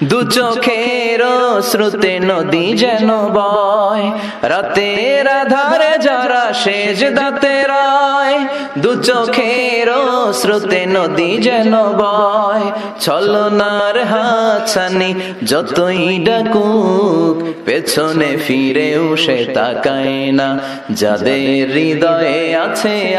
দু চোখের শ্রুতে নদী যেন বয়, রাতের আধারে যারা শেষ দাতে রায়, দু চোখের শ্রুতে নদী যেন বয়, ছলনার হাছানি যতই ডাকুক, পেছনে ফিরেও সে তাকায় না, যাদের হৃদয়ে আছে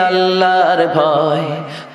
আল্লাহর ভয়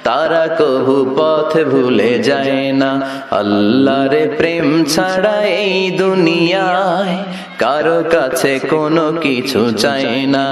তারা কহু পথ ভুলে যায় না। আল্লাহর প্রেম ছাড়া এই দুনিয়ায় কারও কাছে কোনো কিছু চায় না।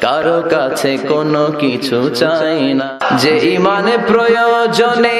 কারও কাছে কোনো কিছু চায় না। যে ইমানে প্রয়োজনে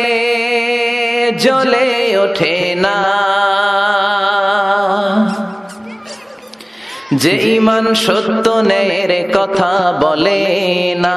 জ্বলে ওঠে না। যে ইমান সত্য ন্যায়ের কথা বলে না।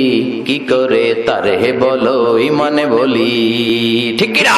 কি করে? তারে বলো ইমানে বলি। ঠিক কিনা?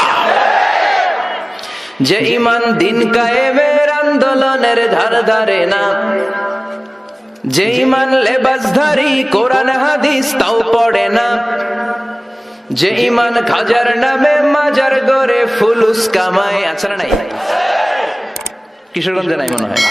যে ইমান দিন কায়েমের আন্দোলনের ধার ধারে না। যে ইমান লেবাসধারী কোরআন, হাদিস তাও পড়ে না। যে ইমান খাজার নামে মাজার গড়ে ফুলুস কামায়। আছে না নাই? কিশোরগঞ্জে নাই মনে হয়।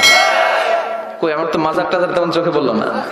কই, আমার তো মাজার টাজার তেমন চোখে বলল না।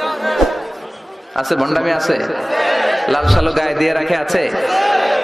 আছে, ভণ্ডামি আছে? লাল সালো গায়ে দিয়ে রাখে আছে।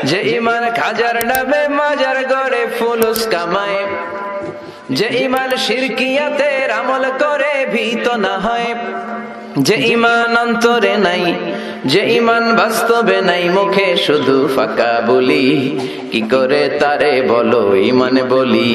যে ইমান খাজার নামে মাজার গড়ে ফুলুস কামায়। যে ইমান শিরকিয়াতে আমল করে ভীত না হয়। যে ইমান অন্তরে নাই, যে ইমান বাস্তবে নাই, মুখে শুধু ফাঁকা বলি। কি করে তারে বলো ইমানে বলি?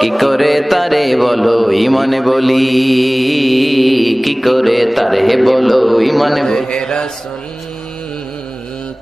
কি করে তারে বলো ইমানে বলি? কি করে তারে বলো ইমানে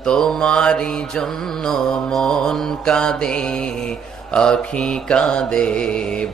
তোমারি জন্য মন কাঁদে, আখি কাঁদে,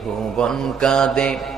ভুবন কাঁদে।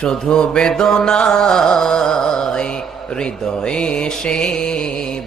শুধু বেদনায় হৃদয়ে সে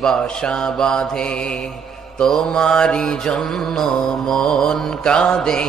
বাসা বাঁধে। তোমারি জন্য মন কাঁদে,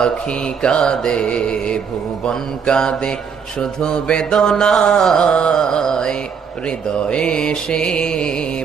আখি কাঁদে, ভুবন কাঁদে। শুধু বেদনায় হৃদয়ে সে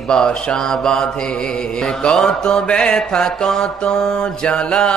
বাসা বাঁধে। কত ব্যথা, কত জ্বালা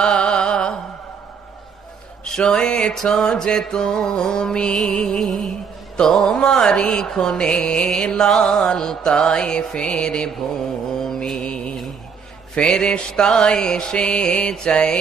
শোয়েছ যে তুমি তোমারি খুনে লাল তাই ফের ভূমি। ফেরেশতায় সে চাই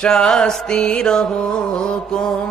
শাস্তির হুকুম।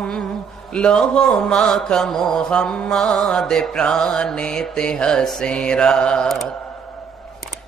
লোহ মাখা মোহাম্মদ প্রাণেতে হসেরা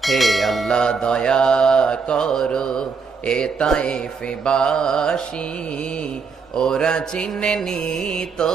হে আল্লাহ, দয়া করো এ তাইফবাসী, ওরা চিনেনি তো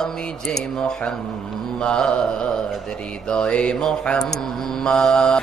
আমি যে মোহাম্মদ, হৃদয়ে মোহাম্মদ।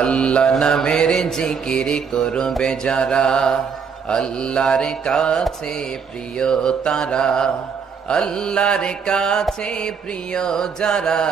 আল্লাহ নামের জিকির করবে যারা, আল্লাহর কাছে প্রিয় তারা। আল্লাহর কাছে প্রিয় যারা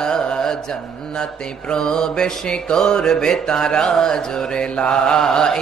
জান্নাতে প্রবেশ করবে তারা জোরে লা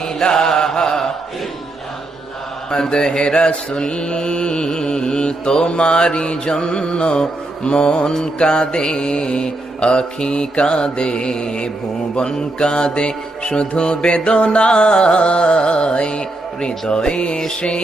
ইলাহা মদহে তোমারি জন্য মন কাঁদে, আখি কাঁদে, ভুবন কাঁদে, শুধু বেদনায় হৃদয়ে সে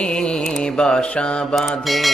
বাসা বাঁধে।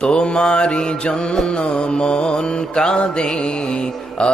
তোমারি জন্য মন কাঁদে,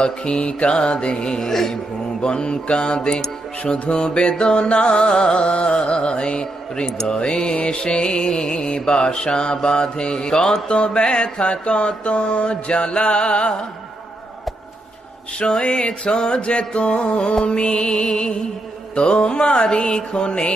আখি কাঁদে, ভুবন কাঁদে, শুধু বেদনায় হৃদয়ে সেই বাসা বাঁধে। কত ব্যথা, কত জ্বালা, সয়েছ যে তুমি তোমারি খুনে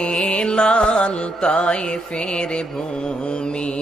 লাল তাই ফের ভূমি।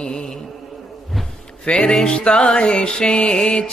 ফেরিস্তা এসে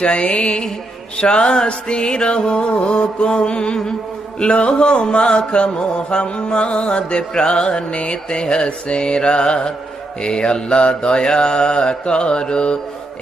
চাই শাস্তির হুকুম লোহ মাখ মোহাম্মদ প্রাণেতে হসেরা। হে আল্লাহ দয়া করো,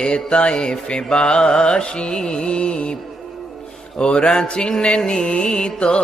এ তাই ফেবাসী ওরা চিনেনি তো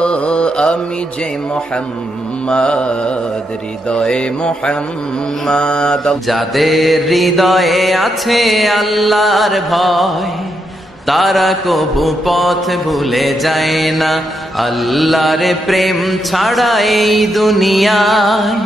আমি যে মোহাম্মদ, হৃদয়ে মোহাম্মদ। যাদের হৃদয়ে আছে আল্লাহর ভয়, তারা কবু পথ ভুলে যায় না। আল্লাহর প্রেম ছাড়া এই দুনিয়ায়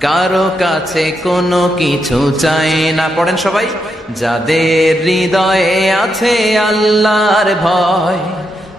কারও কাছে কোনো কিছু চায় না। পড়েন সবাই। যাদের হৃদয়ে আছে আল্লাহর ভয়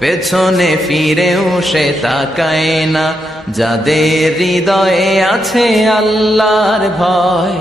পেছনে ফিরেও সে তাকায় না। যাদের হৃদয়ে আছে আল্লাহর ভয়,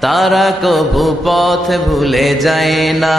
তারা কবু পথ ভুলে যায় না।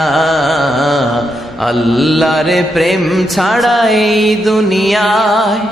আল্লাহর প্রেম ছাড়া এই দুনিয়ায়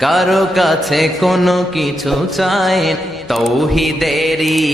কারও কাছে কোনো কিছু চায় তৌহিদেরি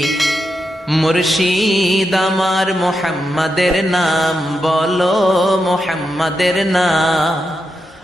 মুর্শিদ আমার মোহাম্মদের নাম বলো, মোহাম্মদের নাম।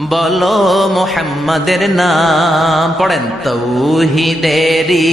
বলো মোহাম্মদের নাম, পড়েন তৌহিদেরি।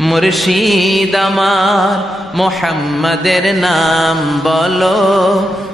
মুর্শিদ আমার মোহাম্মদের নাম, বলো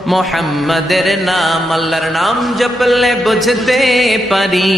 মোহাম্মদের নাম। আল্লাহর নাম জপলে বুঝতে পারি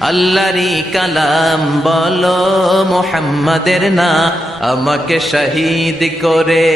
আল্লাহরি কালাম। বলো মোহাম্মদের নাম, আমাকে শহীদ করে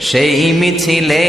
সেই মিছিলে